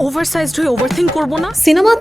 ওভারসাইজড হয়ে করব না? সিনেমা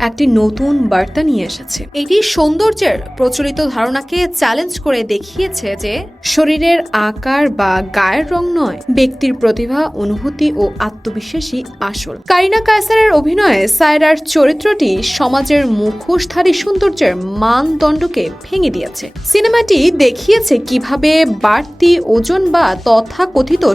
একটি নতুন বার্তা নিয়ে এসেছে। এটি সৌন্দর্যের প্রচলিত ধারণাকে চ্যালেঞ্জ করে দেখিয়েছে যে শরীরের আকার বা গায়ের রং নয়, ব্যক্তির প্রতিভা, অনুভূতি ও আত্মবিশ্বাসী আসল। কারিনা কায়সারের অভিনয়ে সায়রার চরিত্রটি সমাজের মুখোশধারী সৌন্দর্যের মানদণ্ডকে ভেঙে দিয়েছে। সিনেমাটি দেখিয়েছে কীভাবে বাড়তি ওজন বা তথাকথিত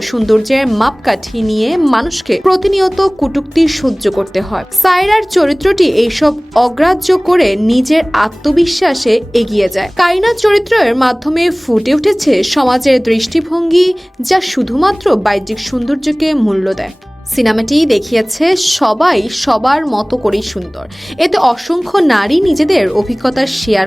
সৌন্দর্যের মাপকাঠি নিয়ে মানুষকে প্রতিনিয়ত কুটুক্তি সহ্য করতে হয়। সাইরার চরিত্রটি এইসব অগ্রাহ্য করে নিজের আত্মবিশ্বাসে এগিয়ে যায়। কাইনা চরিত্রের মাধ্যমে ফুটে উঠেছে সমাজের দৃষ্টিভঙ্গি যা শুধুমাত্র বাহ্যিক সৌন্দর্যকে মূল্য দেয়। সিনেমাটি দেখিয়েছে সবাই সবার মতো করেই সুন্দর। এতে অসংখ্য নারী নিজেদের অভিজ্ঞতা শেয়ার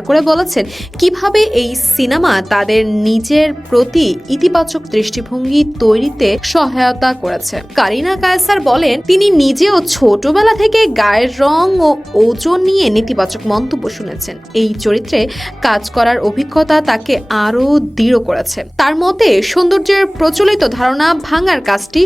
করে বলেছেন, কীভাবে এই সিনেমা তাদের নিজের প্রতি ইতিবাচক দৃষ্টিভঙ্গি তৈরিতে সহায়তা করেছে। কারিনা কায়সার বলেন, তিনি নিজেও ছোটবেলা থেকে গায়ের রং ও ওজন নিয়ে নেতিবাচক মন্তব্য শুনেছেন। এই চরিত্রে কাজ করার অভিজ্ঞতা তাকে আরও দৃঢ় করেছে। তার মতে, সৌন্দর্যের প্রচলিত ধারণা ভাঙার কাজটি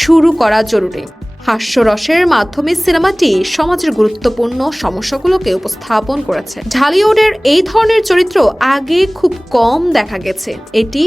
শুরু করা জরুরি হাস্যরসের মাধ্যমে সিনেমাটি সমাজের গুরুত্বপূর্ণ সমস্যাগুলোকে উপস্থাপন করেছে। ঢালিউডের এই ধরনের চরিত্র আগে খুব কম দেখা গেছে। এটি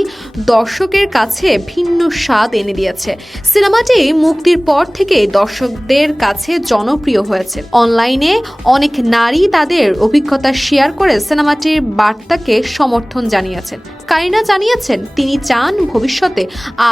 দর্শকের কাছে ভিন্ন স্বাদ এনে দিয়েছে। সিনেমাটি মুক্তির পর থেকে দর্শকদের কাছে জনপ্রিয় হয়েছে। অনলাইনে অনেক নারী তাদের অভিজ্ঞতা শেয়ার করে সিনেমাটির বার্তাকে সমর্থন জানিয়েছেন। কারিনা জানিয়েছেন, তিনি চান ভবিষ্যতে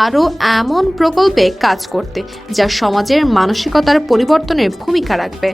আরও এমন প্রকল্পে কাজ করতে, যা সমাজের মানসিকতার পরিবর্তনের ভূমিকা রাখবে।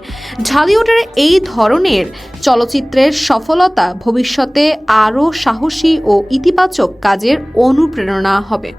ঝালিউডের এই ধরনের চলচ্চিত্রের সফলতা ভবিষ্যতে আরও সাহসী ও ইতিবাচক কাজের অনুপ্রেরণা হবে।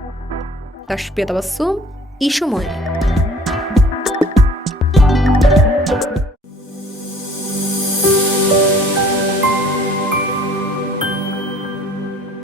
তাসপিয়া তাবাসসুম এই